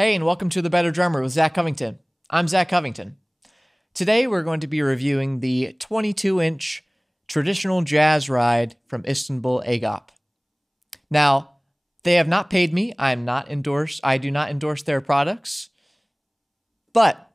Hey, and welcome to The Better Drummer with Zac Covington. I'm Zac Covington. Today we're going to be reviewing the 22 inch traditional jazz ride from Istanbul Agop. Now, they have not paid me. I'm not endorsed. I do not endorse their products. But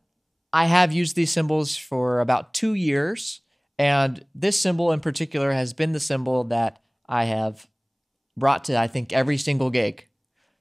I have used these cymbals for about two years. And this cymbal in particular has been the cymbal that I have brought to, I think, every single gig.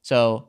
So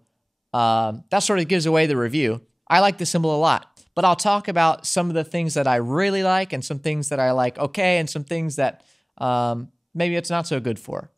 um, that sort of gives away the review. I like the cymbal a lot, but I'll talk about some of the things that I really like and some things that I like okay and some things that um, maybe it's not so good for.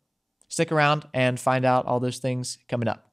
Stick around and find out all those things coming up.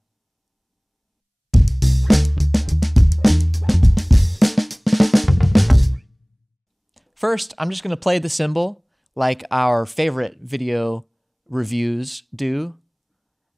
First, I'm just going to play the cymbal like our favorite video reviews do.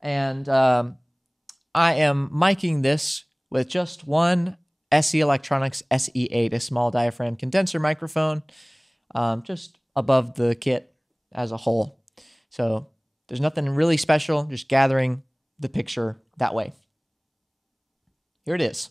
And um, I am miking this with just one SE Electronics SE8, a small diaphragm condenser microphone, um, just above the kit as a whole. So there's nothing really special, just gathering the picture that way. Here it is.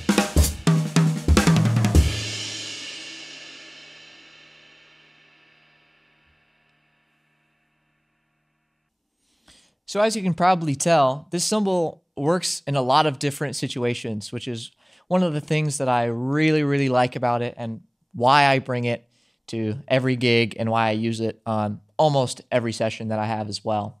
So as you can probably tell, this cymbal works in a lot of different situations, which is one of the things that I really, really like about it and why I bring it to every gig and why I use it on almost every session that I have as well.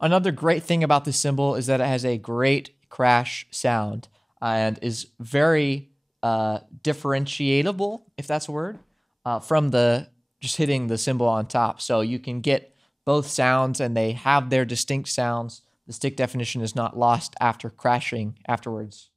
Another great thing about this cymbal is that it has a great crash sound and is very uh, differentiable, if that's a word, uh, from the just hitting the cymbal on top. So you can get both sounds and they have their distinct sounds. The stick definition is not lost after crashing afterwards.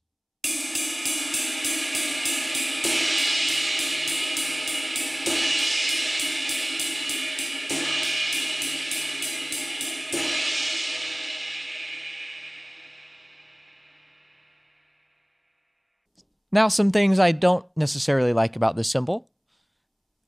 Now, some things I don't necessarily like about this cymbal,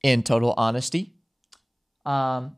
in total honesty. Um,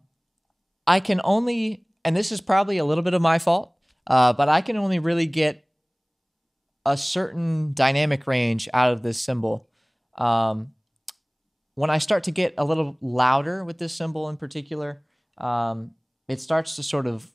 I can only, and this is probably a little bit of my fault, uh, but I can only really get a certain dynamic range out of this cymbal. Um, when I start to get a little louder with this cymbal in particular, um, it starts to sort of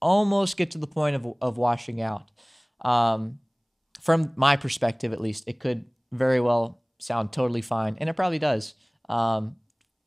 almost get to the point of, of washing out. Um, from my perspective, at least, it could very well sound totally fine, and it probably does, um,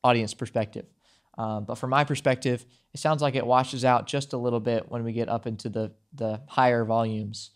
audience perspective. Um, but from my perspective, it sounds like it washes out just a little bit when we get up into the the higher volumes.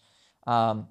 Um,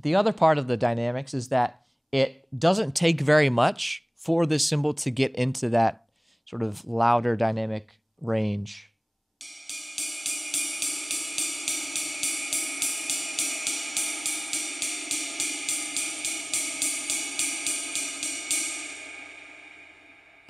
the other part of the dynamics is that it doesn't take very much for this cymbal to get into that sort of louder dynamic range.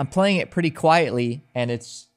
I'm playing it pretty quietly and it's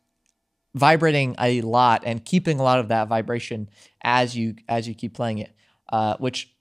vibrating a lot and keeping a lot of that vibration as you as you keep playing it, uh, which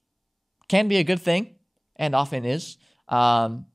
can be a good thing and often is. Um,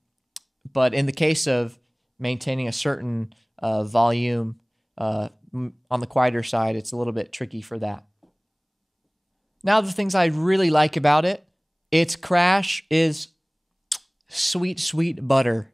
but in the case of maintaining a certain uh, volume uh, on the quieter side, it's a little bit tricky for that. Now, the things I really like about it, its crash is sweet, sweet butter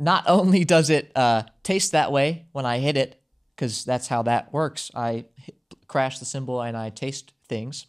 not only does it uh, taste that way when I hit it, because that's how that works. I hit, crash the cymbal and I taste things.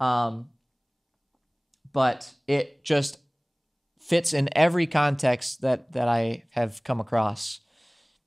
Um, but it just fits in every context that that I have come across.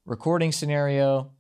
Recording scenario,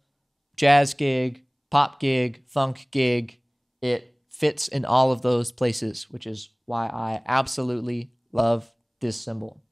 jazz gig, pop gig, funk gig. It fits in all of those places, which is why I absolutely love this cymbal.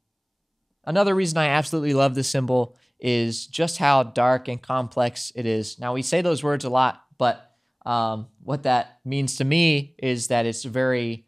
Another reason I absolutely love this cymbal is just how dark and complex it is. Now, we say those words a lot, but um, what that means to me is that it's very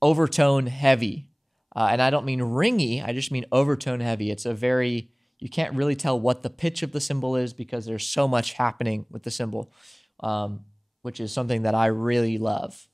overtone heavy. Uh, and I don't mean ringy, I just mean overtone heavy. It's a very, you can't really tell what the pitch of the cymbal is because there's so much happening with the cymbal, um, which is something that I really love.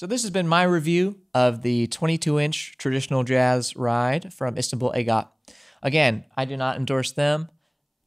So this has been my review of the 22-inch traditional jazz ride from Istanbul Agop. Again, I do not endorse them.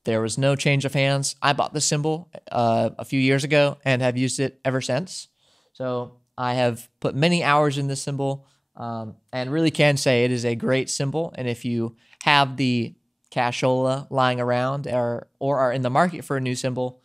There was no change of hands. I bought the cymbal uh, a few years ago and have used it ever since. So I have put many hours in this cymbal um, and really can say it is a great cymbal. And if you have the cashola lying around or, or are in the market for a new cymbal,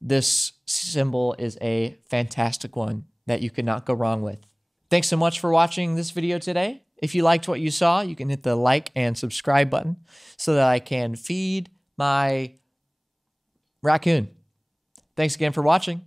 this cymbal is a fantastic one that you could not go wrong with. Thanks so much for watching this video today. If you liked what you saw, you can hit the like and subscribe button so that I can feed my raccoon. Thanks again for watching,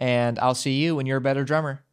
and I'll see you when you're a better drummer.